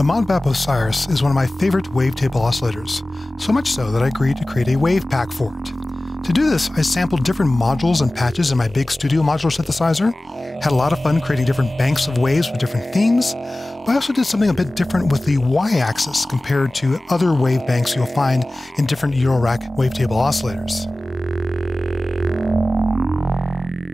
The Modbap Osiris is one of my favorite wavetable oscillators, so much so that I agreed to create a WavPak for it. To do this, I sampled different modules and patches in my big studio modular synthesizer, had a lot of fun creating different banks of waves with different themes, but I also did something a bit different with the y-axis compared to other wave banks you'll find in different Eurorack wavetable oscillators.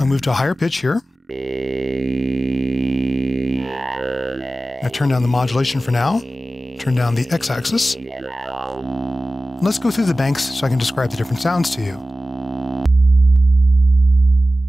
I'll move to a higher pitch here. I turn down the modulation for now, turn down the x-axis. Let's go through the banks so I can describe the different sounds to you.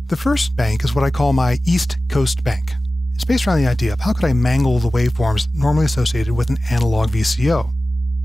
The first bank is what I call my East Coast bank. It's based around the idea of how could I mangle the waveforms normally associated with an analog VCO.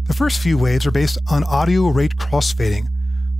The first few waves are based on audio rate crossfading,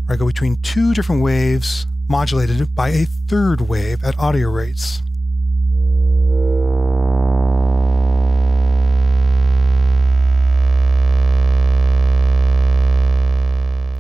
where I go between two different waves modulated by a third wave at audio rates.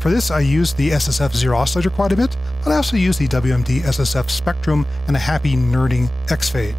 For this, I use the SSF Zero Oscillator quite a bit, but I also use the WMD SSF Spectrum and a happy nerding X-Fade.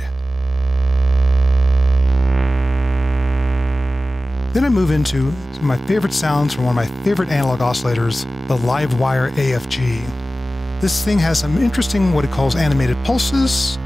Then I move into my favorite sounds from one of my favorite analog oscillators, the Livewire AFG. This thing has some interesting what it calls animated pulses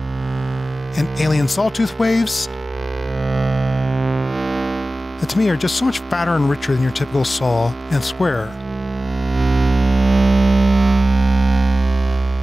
and alien sawtooth waves that to me are just so much fatter and richer than your typical saw and square.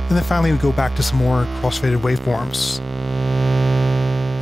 And then finally we go back to some more crossfaded waveforms.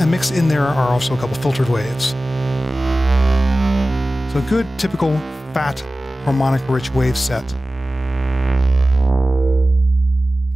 And mixed in there are also a couple filtered waves. So a good, typical, fat, harmonic-rich wave set.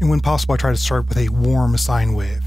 And when possible, I try to start with a warm sine wave.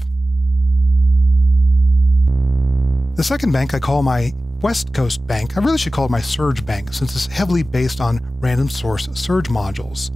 The second bank I call my West Coast bank. I really should call it my Serge bank since it's heavily based on random source Serge modules.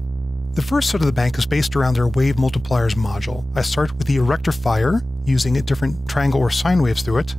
The first set of the bank is based around their wave multipliers module. I start with the rectifier, using different triangle or sine waves through it.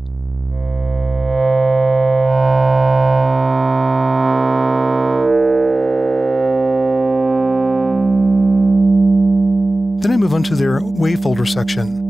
Then I move on to their wave folder section.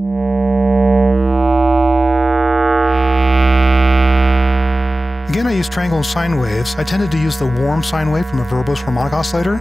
Again, I use triangle and sine waves. I tended to use the warm sine wave from a Verbos harmonic oscillator,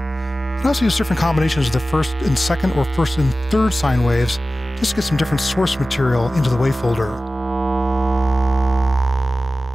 I also use different combinations of the first and second or first and third sine waves just to get some different source material into the wave folder.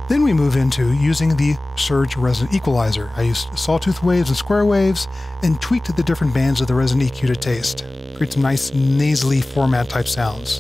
Then we move into using the Serge Resonant Equalizer. I used sawtooth waves and square waves and tweaked the different bands of the resonant EQ to taste. Create some nice nasally formant type sounds.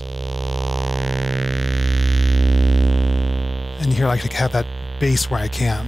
And here I like to have that bass where I can.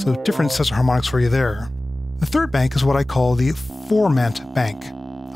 So different sets of harmonics for you there. The third bank is what I call the Formant bank.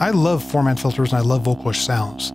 I love Formant filters and I love vocalish sounds.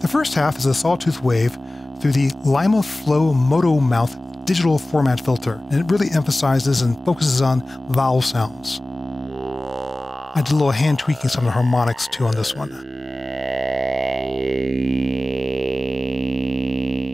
The first half is a sawtooth wave through the Lima Flow Moto Mouth digital Formant filter, and it really emphasizes and focuses on vowel sounds. I did a little hand tweaking some of the harmonics too on this one.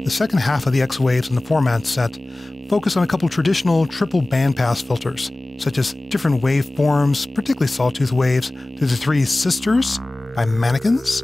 The second half of the X waves in the Formant set focus on a couple traditional triple bandpass filters, such as different waveforms, particularly sawtooth waves, through the three Sisters by Mannequins,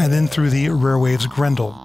and then through the Rare Waves Grendel,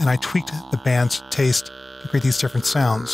and I tweaked the band's taste to create these different sounds.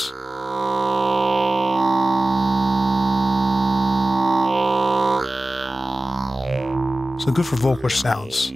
So good for vocalish sounds.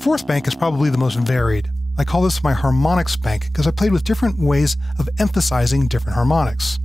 Fourth bank is probably the most varied. I call this my harmonics bank because I played with different ways of emphasizing different harmonics.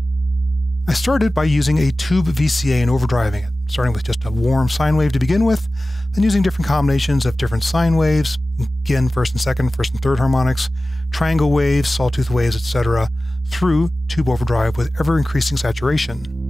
I started by using a tube VCA and overdriving it, starting with just a warm sine wave to begin with, then using different combinations of different sine waves, again first and second, first and third harmonics, triangle waves, sawtooth waves, etc., through tube overdrive with ever increasing saturation.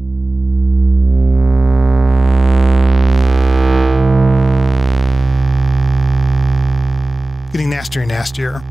Getting nastier and nastier.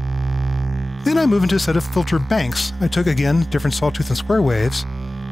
Then I move into a set of filtered banks. I took again different sawtooth and square waves,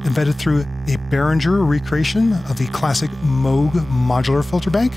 embedded through a Behringer recreation of the classic Moog modular filter bank,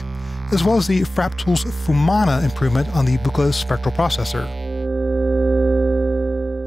as well as the Fraptools Fumana improvement on the Buchla spectral processor.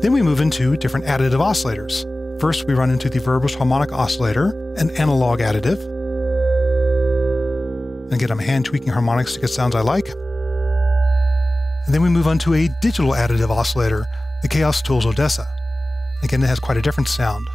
Then we move into different additive oscillators. First, we run into the Verbos harmonic oscillator, an analog additive. Again, I'm hand tweaking harmonics to get sounds I like. And then we move on to a digital additive oscillator, the Xaoc Tools Odessa. Again, it has quite a different sound.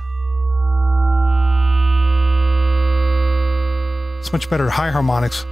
It's much better at high harmonics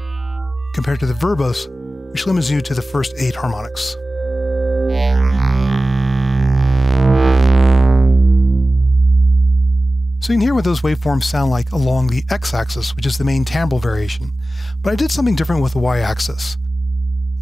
compared to the Verbos, which limits you to the first eight harmonics. So you can hear what those waveforms sound like along the x-axis, which is the main timbre variation. But I did something different with the y-axis.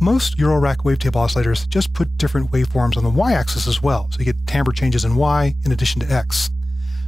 Most Eurorack wavetable oscillators just put different waveforms on the y-axis as well, so you get timbre changes in y in addition to x.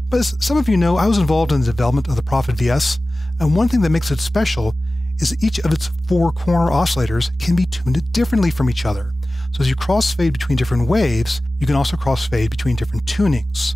But as some of you know, I was involved in the development of the Prophet VS, and one thing that makes it special is each of its four corner oscillators can be tuned differently from each other. So as you crossfade between different waves, you can also crossfade between different tunings.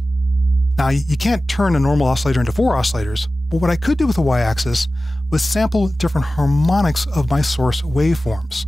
Now, you can't turn a normal oscillator into four oscillators, but what I could do with the y-axis was sample different harmonics of my source waveforms.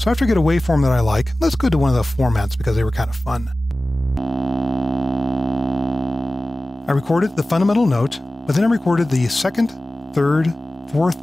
So after I get a waveform that I like, let's go to one of the formants because they were kind of fun. I recorded the fundamental note, but then I recorded the second, third, fourth,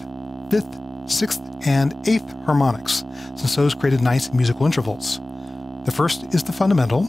fifth, sixth, and eighth harmonics, since those created nice musical intervals. The first is the fundamental,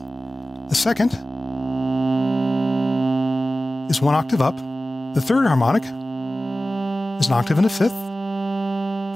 the second is one octave up. The third harmonic is an octave and a fifth.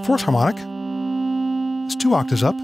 Fourth harmonic is two octaves up.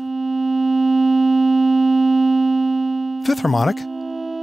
Fifth harmonic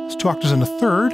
is two octaves and a third.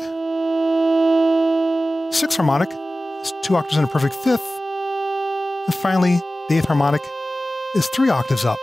Sixth harmonic is two octaves and a perfect fifth. And finally, the eighth harmonic is three octaves up.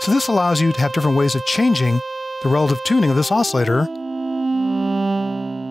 So this allows you to have different ways of changing the relative tuning of this oscillator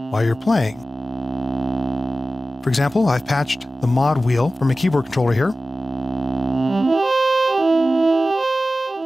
while you're playing. For example, I've patched the mod wheel from a keyboard controller here.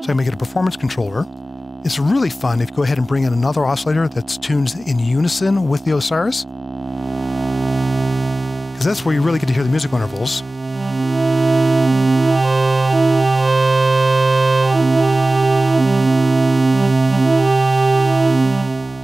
So I make it a performance controller. It's really fun if you go ahead and bring in another oscillator that's tuned in unison with the Osiris. Because that's where you really get to hear the musical intervals.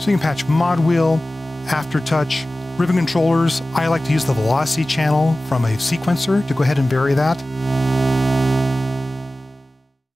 So you can patch mod wheel, aftertouch, ribbon controllers, I like to use the velocity channel from a sequencer to go ahead and vary that.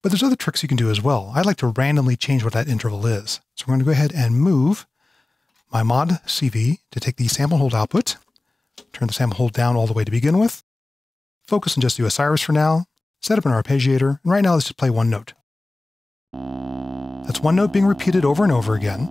But there's other tricks you can do as well. I like to randomly change what that interval is. So we're going to go ahead and move my mod CV to take the sample hold output, turn the sample hold down all the way to begin with, focus on just the Osiris for now, set up an arpeggiator, and right now let's just play one note. That's one note being repeated over and over again.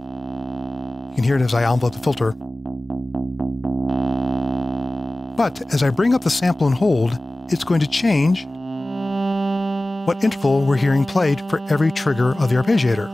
You can hear it as I envelope the filter but as I bring up the sample and hold, it's going to change what interval we're hearing played for every trigger of the arpeggiator.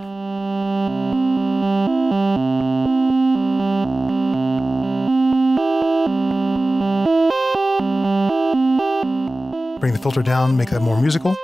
Bring the filter down, make that more musical.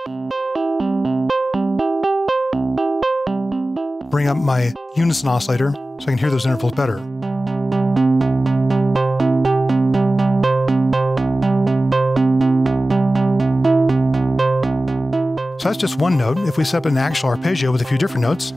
Bring up my unison oscillator so I can hear those intervals better. So that's just one note. If we set up an actual arpeggio with a few different notes,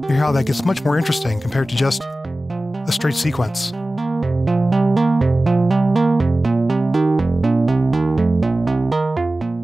you hear how that gets much more interesting compared to just a straight sequence.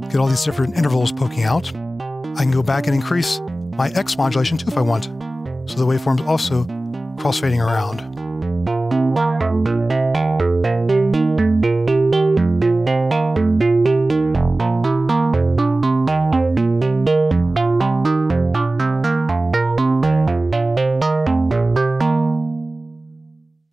Get all these different intervals poking out. I can go back and increase my X modulation too if I want. So the waveform's also crossfading around.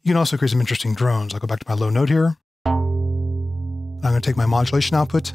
You can also create some interesting drones. I'll go back to my low note here. I'm going to take my modulation output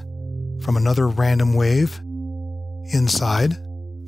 from another random wave inside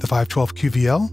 the 512 QVL.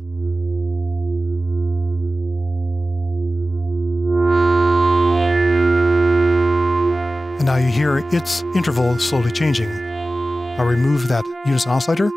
And now you hear its interval slowly changing. I'll remove that unison oscillator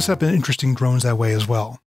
Can set up interesting drones that way as well.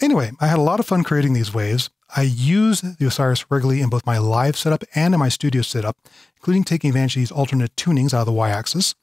Anyway, I had a lot of fun creating these waves. I use the Osiris regularly in both my live setup and in my studio setup, including taking advantage of these alternate tunings out of the y-axis.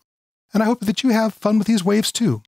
And I hope that you have fun with these waves too.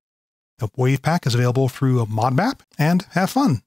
The WavPak is available through a Modbap, and have fun.